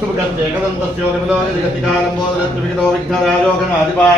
शुभगंधे कदंतस्योगमलोगतिकालम्बोधरत्विकिलोविघ्नरालोकनादिपा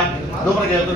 డేయ్. కదలు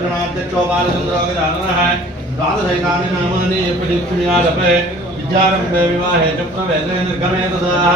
ద్వాదశైతాని నామాని ప్రదీక్షిణ్యాదపే విద్యారంభే వివాహే చ ప్రవేదే నిర్గమే తదాహ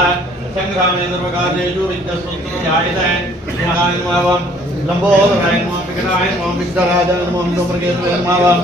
సంగ్రామే సర్వకార్యేషు విద్యస్వస్తుయాయతే జ్ఞానాయన్మావం లంబోదరాయన్మాం వికటాయన్మాం విఘ్నరాజాయన్మాం ధూమ్రకేతుయన్మావం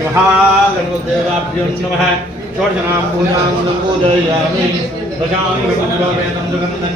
మహాగణపతిదేవాభ్యో నమః షోడశనాం పూజాం సంపూజయామి దశాం గణపతివేదం సుగంధం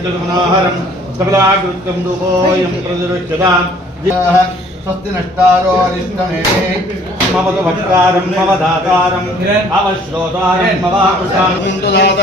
చ మనోహరం కమలాకృత్యం ధూపోయం ప్రతిరుచ్యతాం స్వస్తి నష్టారో అరిష్టమేమి మమదు భక్తారం మమ దాతారం అవశ్రోతారం మవాకుశాంతుదాత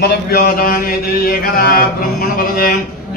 మదవ్యోదానేతి ఏకదా బ్రహ్మణ బలదే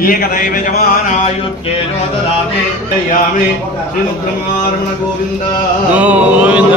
ఏకదైవ జమానాయుచ్చేజో దదాతి దయామి శ్రీముద్రమారమణ గోవింద గోవింద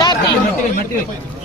గారు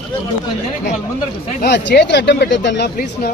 నా చేతులు అడ్డం పెట్టద్దన్నా ప్లీజ్ నా.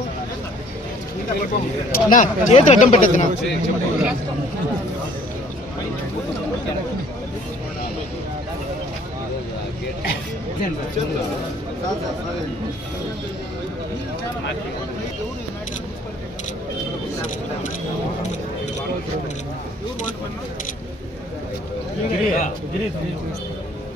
నా చేతులు అడ్డం పెట్టద్దన్నా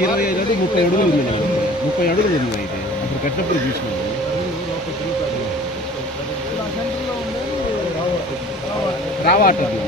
ఇరవై ఐదు అది ముప్పై అడుగులు ఉంది నాకు. ముప్పై అడుగులు ఉంది అయితే. అప్పుడు కట్టినప్పుడు చూసినాను రావట్లేదు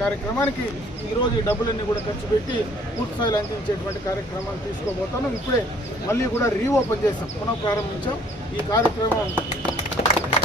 కార్యక్రమానికి ఈరోజు ఈ డబ్బులన్నీ కూడా ఖర్చు పెట్టి పూర్తి స్థాయిలో అందించేటువంటి కార్యక్రమాలు తీసుకోబోతాను ఇప్పుడే మళ్ళీ కూడా రీఓపెన్ చేసాం పునఃప్రారంభించాం. ఈ కార్యక్రమం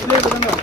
ఇదే విధంగా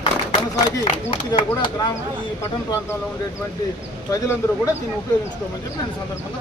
కొనసాగి పూర్తిగా కూడా గ్రామ ఈ పట్టణ ప్రాంతంలో ఉండేటువంటి ప్రజలందరూ కూడా దీన్ని ఉపయోగించుకోమని చెప్పి నేను సందర్భంగా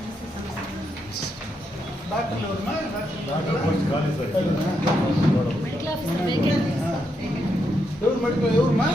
డాక్టర్లు ఎవరున్నా డాక్టర్ పోస్ట్ ఖాళీ సార్ మెడికల్ ఆఫీసర్ వేకెన్సీ ఎవరు మెడికల్ ఎవరున్నా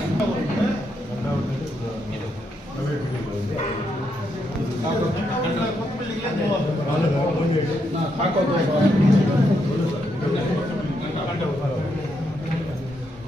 కొత్త బిల్డింగ్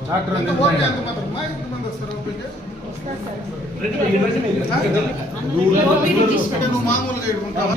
డాక్టర్ ఎంత నువ్వు మామూలుగా ఇడుకుంటావా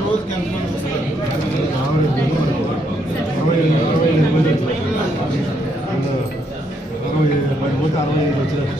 రోజుకి పోతే అరవై ఐదు వచ్చినారు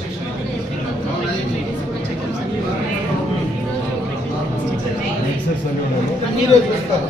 ఎక్సెస్ అని ఉన్నాము. మీరే చూస్తారు.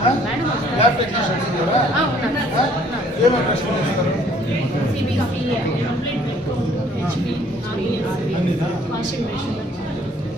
ఆ? ల్యాబ్ టెక్నీషియన్స్ ఉన్నారా? ఏమేమి టెస్టులు చేస్తారు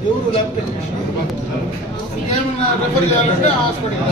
ఎవరు ల్యాబ్ టెక్నీషియన్? ఏమన్నా రెఫర్ చేయాలంటే హాస్పిటల్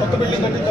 కొత్త బిల్డింగ్ కట్టిన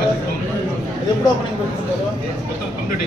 అది ఎప్పుడు ఓపెనింగ్ పెట్టుకుంటారు మొత్తం కంప్లీట్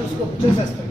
చూసుకో చేసేస్తాను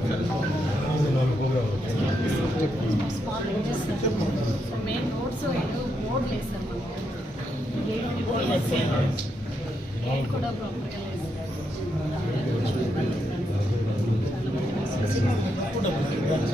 సార్ కూడా ప్రాపర్గా లేదు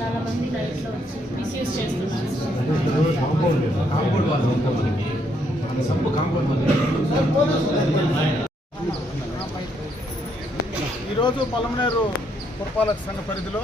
చాలా మంది లైఫ్లో వచ్చి మిస్యూజ్ చేస్తున్నారు. ఈరోజు పలమనేరు పురపాలక సంఘ పరిధిలో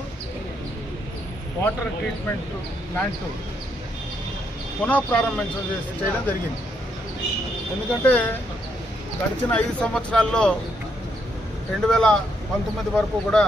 వాటర్ ట్రీట్మెంట్ ప్లాంట్ పునః ప్రారంభించడం చేసి- చేయడం జరిగింది. ఎందుకంటే గడిచిన ఐదు సంవత్సరాల్లో రెండు వేల పంతొమ్మిది వరకు కూడా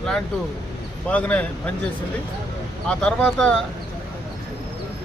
ప్లాంటు బాగానే పనిచేసింది. ఆ తర్వాత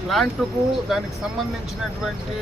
ప్లాంటుకు దానికి సంబంధించినటువంటి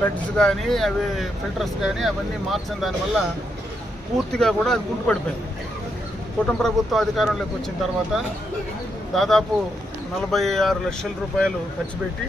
బెడ్స్ కానీ అవి ఫిల్టర్స్ కానీ అవన్నీ మార్చిన దానివల్ల పూర్తిగా కూడా అది కుంటుపడిపోయింది కుటుంబ ప్రభుత్వం అధికారంలోకి వచ్చిన తర్వాత దాదాపు నలభై ఆరు లక్షల రూపాయలు ఖర్చు పెట్టి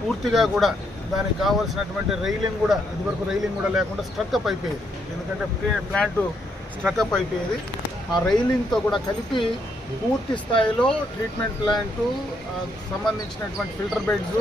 పూర్తిగా కూడా దానికి కావాల్సినటువంటి రైలింగ్ కూడా ఇదివరకు రైలింగ్ కూడా లేకుండా స్ట్రక్అప్ అయిపోయేది. ఎందుకంటే ప్లాంటు ప్లాంట్ స్ట్రక్అప్ అయిపోయేది. ఆ రైలింగ్తో కూడా కలిపి పూర్తి స్థాయిలో ట్రీట్మెంట్ ప్లాంటు సంబంధించినటువంటి ఫిల్టర్ బెడ్స్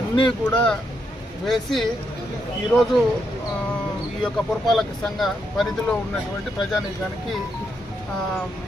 అన్నీ కూడా వేసి ఈరోజు ఈ యొక్క పురపాలక సంఘ పరిధిలో ఉన్నటువంటి ప్రజానీకానికి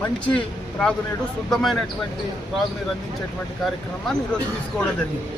మంచి త్రాగునీరు శుద్ధమైనటువంటి త్రాగునీరు అందించేటువంటి కార్యక్రమాన్ని ఈరోజు తీసుకోవడం జరిగింది.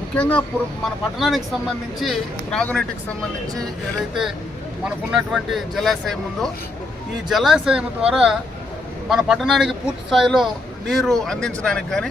ముఖ్యంగా మన పట్టణానికి సంబంధించి త్రాగునీటికి సంబంధించి ఏదైతే మనకున్నటువంటి జలాశయం ఉందో ఈ జలాశయం ద్వారా మన పట్టణానికి పూర్తి స్థాయిలో నీరు అందించడానికి కానీ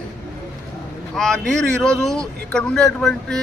ఆ నీరు ఈరోజు ఇక్కడ ఉండేటువంటి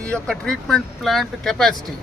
ఈ యొక్క ట్రీట్మెంట్ ప్లాంట్ కెపాసిటీ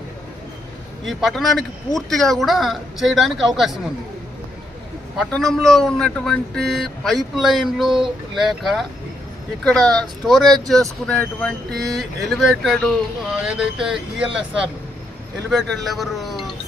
ఈ పట్టణానికి పూర్తిగా కూడా చేయడానికి అవకాశం ఉంది. పట్టణంలో ఉన్నటువంటి పైప్ లైన్లు లేక ఇక్కడ స్టోరేజ్ చేసుకునేటువంటి ఎలివేటెడ్ ఏదైతే ఈఎల్ఎస్ఆర్ ఎలివేటెడ్ లెవర్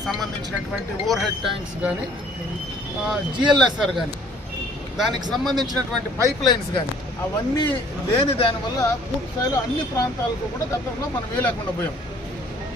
సంబంధించినటువంటి ఓవర్ హెడ్ ట్యాంక్స్ కానీ జిఎల్ఎస్ఆర్ కానీ దానికి సంబంధించినటువంటి పైప్ లైన్స్ కానీ అవన్నీ లేని దానివల్ల పూర్తి స్థాయిలో అన్ని ప్రాంతాలకు కూడా గతంలో మనం వేయలేకుండా పోయాం.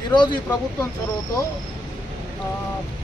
ఈరోజు ఈ ప్రభుత్వం చొరవతో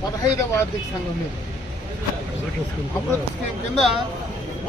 పదహైదవ ఆర్థిక సంఘం మీద అమృత్ స్కీమ్ కింద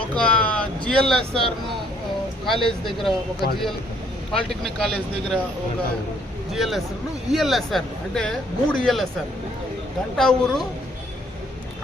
ఒక జిఎల్ఎస్ఆర్ను కాలేజ్ దగ్గర ఒక జిఎల్ పాలిటెక్నిక్ కాలేజ్ దగ్గర ఒక జిఎల్ఎస్ఆర్ను ఈఎల్ఎస్ఆర్ అంటే మూడు ఈఎల్ఎస్ఆర్ గంటా ఊరు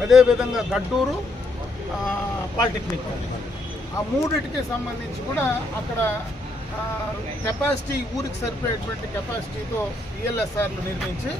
అదేవిధంగా గడ్డూరు పాలిటెక్నిక్ ఆ మూడిటికి సంబంధించి కూడా అక్కడ కెపాసిటీ ఊరికి సరిపోయేటువంటి కెపాసిటీతో ఈఎల్ఎస్ఆర్లు నిర్మించి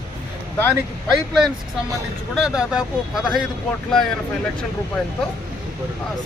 దానికి పైప్ లైన్స్కి సంబంధించి కూడా దాదాపు పదహైదు కోట్ల ఎనభై లక్షల రూపాయలతో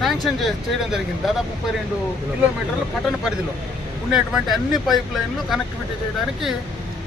శాంక్షన్ చేయడం జరిగింది. దాదాపు ముప్పై రెండు కిలోమీటర్ల పట్టణ పరిధిలో. ఉండేటువంటి అన్ని పైప్ లైన్లు కనెక్టివిటీ చేయడానికి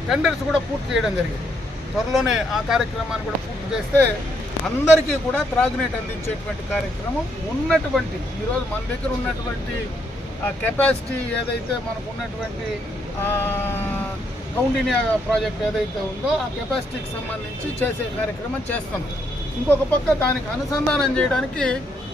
టెండర్స్ కూడా పూర్తి చేయడం జరిగింది. త్వరలోనే ఆ కార్యక్రమాన్ని కూడా పూర్తి చేస్తే అందరికీ కూడా త్రాగునీటి అందించేటువంటి కార్యక్రమం ఉన్నటువంటి ఈరోజు మన దగ్గర ఉన్నటువంటి ఆ కెపాసిటీ ఏదైతే మనకు ఉన్నటువంటి ఆ, కౌండినియా ప్రాజెక్ట్ ఏదైతే ఉందో ఆ కెపాసిటీకి సంబంధించి చేసే కార్యక్రమం చేస్తాం ఇంకొక పక్క దానికి అనుసంధానం చేయడానికి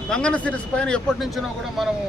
గంగన సిరిస్ పైన ఎప్పటి నుంచినో కూడా మనము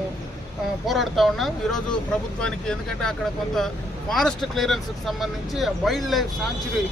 పోరాడుతూ ఉన్నాం. ఈరోజు ప్రభుత్వానికి ఎందుకంటే అక్కడ కొంత ఫారెస్ట్ క్లియరెన్స్కి సంబంధించి వైల్డ్ లైఫ్ సాంచురీ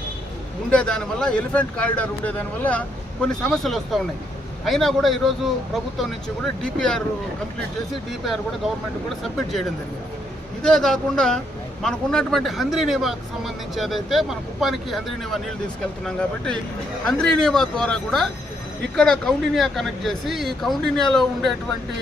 ఉండేదానివల్ల ఎలిఫెంట్ కారిడార్ ఉండేదాని వల్ల కొన్ని సమస్యలు వస్తూ ఉన్నాయి. అయినా కూడా ఈరోజు ప్రభుత్వం నుంచి కూడా డిపిఆర్ కంప్లీట్ చేసి డిపిఆర్ కూడా గవర్నమెంట్ కూడా సబ్మిట్ చేయడం జరిగింది. ఇదే కాకుండా మనకున్నటువంటి హంద్రీనీవాకు సంబంధించి ఏదైతే మన కుప్పానికి హంద్రీనీవా నీళ్ళు తీసుకెళ్తున్నాం కాబట్టి హంద్రీనీవా ద్వారా కూడా ఇక్కడ కౌండినియా కనెక్ట్ చేసి ఈ కౌండినియాలో ఉండేటువంటి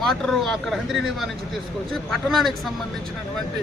వాటర్ అక్కడ హంద్రీనివా నుంచి తీసుకొచ్చి పట్టణానికి సంబంధించినటువంటి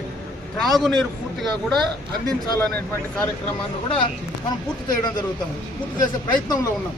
త్రాగునీరు పూర్తిగా కూడా అందించాలనేటువంటి కార్యక్రమాన్ని కూడా మనం పూర్తి చేయడం జరుగుతుంది. పూర్తి చేసే ప్రయత్నంలో ఉన్నాం.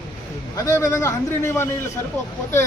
అదేవిధంగా హంద్రీనివా నీళ్ళు సరిపోకపోతే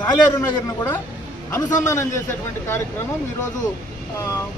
గాలేరు నగర్ను కూడా అనుసంధానం చేసేటువంటి కార్యక్రమం ఈరోజు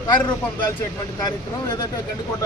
కార్యరూపం దాల్చేటువంటి కార్యక్రమం ఏదైతే గండికోట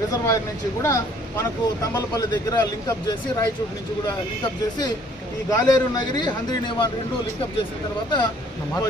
రిజర్వాయర్ నుంచి కూడా మనకు తంబలపల్లి దగ్గర లింకప్ చేసి రాయచూటి నుంచి కూడా లింకప్ చేసి ఈ గాలేరు నగరి హంద్రీనేవా రెండు లింకప్ చేసిన తర్వాత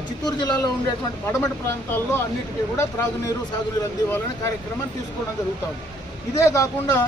చిత్తూరు జిల్లాలో ఉండేటువంటి పడమటి ప్రాంతాల్లో అన్నిటికీ కూడా త్రాగునీరు సాగునీరు అందివ్వాలనే కార్యక్రమాన్ని తీసుకోవడం జరుగుతుంది ఇదే కాకుండా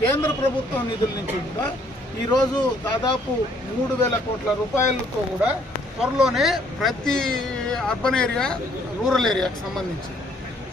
కేంద్ర ప్రభుత్వం నిధుల నుంచి కూడా ఈరోజు దాదాపు మూడు వేల కోట్ల రూపాయలతో కూడా త్వరలోనే ప్రతి అర్బన్ ఏరియా రూరల్ ఏరియాకి సంబంధించి.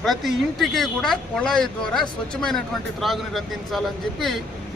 ప్రతి ఇంటికి కూడా కుళాయి ద్వారా స్వచ్ఛమైనటువంటి త్రాగునీరు అందించాలని చెప్పి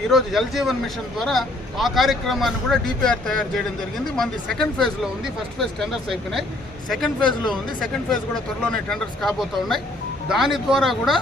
ఈరోజు జల్ జీవన్ మిషన్ ద్వారా ఆ కార్యక్రమాన్ని కూడా డిపిఆర్ తయారు చేయడం జరిగింది. మనది సెకండ్ ఫేజ్లో ఉంది. ఫస్ట్ ఫేజ్ టెండర్స్ అయిపోయినాయి. సెకండ్ ఫేజ్లో ఉంది. సెకండ్ ఫేజ్ కూడా త్వరలోనే టెండర్స్ కాబోతూ ఉన్నాయి. దాని ద్వారా కూడా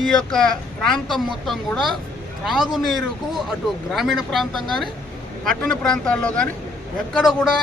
ఈ యొక్క ప్రాంతం మొత్తం కూడా త్రాగునీరుకు అటు గ్రామీణ ప్రాంతం కానీ పట్టణ ప్రాంతాల్లో కానీ ఎక్కడ కూడా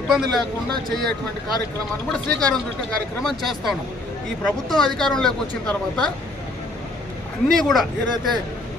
ఇబ్బంది లేకుండా చేయటువంటి కార్యక్రమాన్ని కూడా శ్రీకారం చుట్టిన కార్యక్రమం చేస్తా ఉన్నాం. ఈ ప్రభుత్వం అధికారంలోకి వచ్చిన తర్వాత అన్నీ కూడా ఏదైతే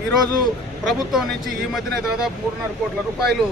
ఈరోజు ప్రభుత్వం నుంచి ఈ మధ్యనే దాదాపు మూడున్నర కోట్ల రూపాయలు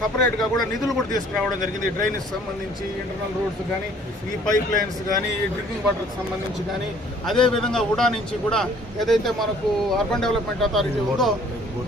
సపరేట్గా కూడా నిధులు కూడా తీసుకురావడం జరిగింది. డ్రైనేజ్ సంబంధించి ఇంటర్నల్ రోడ్స్ కానీ ఈ పైప్ లైన్స్ కానీ ఈ డ్రింకింగ్ వాటర్కి సంబంధించి కానీ అదేవిధంగా ఉడా నుంచి కూడా ఏదైతే మనకు అర్బన్ డెవలప్మెంట్ అథారిటీ ఉందో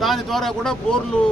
దాని ద్వారా కూడా బోర్లు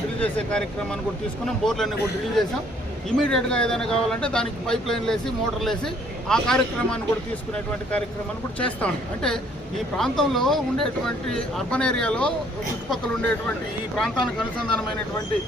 డ్రిల్ చేసే కార్యక్రమాన్ని కూడా తీసుకున్నాం. బోర్లన్నీ కూడా డ్రిల్ చేసాం ఇమీడియట్గా ఏదైనా కావాలంటే దానికి పైప్ లైన్లు వేసి మోటార్లు వేసి ఆ కార్యక్రమాన్ని కూడా తీసుకునేటువంటి కార్యక్రమాన్ని కూడా చేస్తాం అంటే ఈ ప్రాంతంలో ఉండేటువంటి అర్బన్ ఏరియాలో చుట్టుపక్కల ఉండేటువంటి ఈ ప్రాంతానికి అనుసంధానమైనటువంటి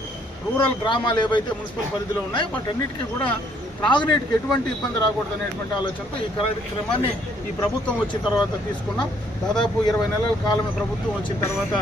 రూరల్ గ్రామాలు ఏవైతే మున్సిపల్ పరిధిలో ఉన్నాయో వాటన్నిటికీ కూడా త్రాగునీటికి ఎటువంటి ఇబ్బంది రాకూడదు అనేటువంటి ఆలోచనతో ఈ కార్యక్రమాన్ని ఈ ప్రభుత్వం వచ్చిన తర్వాత తీసుకున్నాం. దాదాపు ఇరవై నెలల కాలమే ప్రభుత్వం వచ్చిన తర్వాత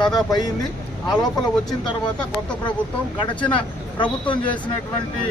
దాదాపు అయ్యింది. ఆ లోపల వచ్చిన తర్వాత కొత్త ప్రభుత్వం గడిచిన ప్రభుత్వం చేసినటువంటి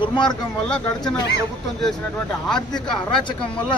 దుర్మార్గం వల్ల గడిచిన ప్రభుత్వం చేసినటువంటి ఆర్థిక అరాచకం వల్ల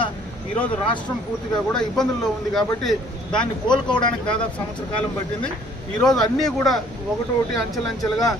ఈరోజు రాష్ట్రం పూర్తిగా కూడా ఇబ్బందుల్లో ఉంది కాబట్టి దాన్ని కోలుకోవడానికి దాదాపు సంవత్సర కాలం పట్టింది. ఈరోజు అన్నీ కూడా ఒకటొకటి అంచెలంచెలుగా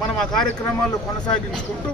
మనం ఆ కార్యక్రమాలు కొనసాగించుకుంటూ